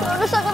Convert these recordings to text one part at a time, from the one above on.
Lurus aku.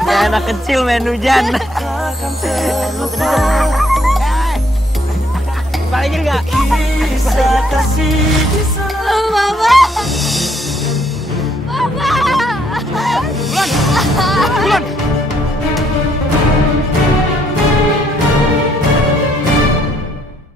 Kayak anak kecil main hujan. Balikin nggak?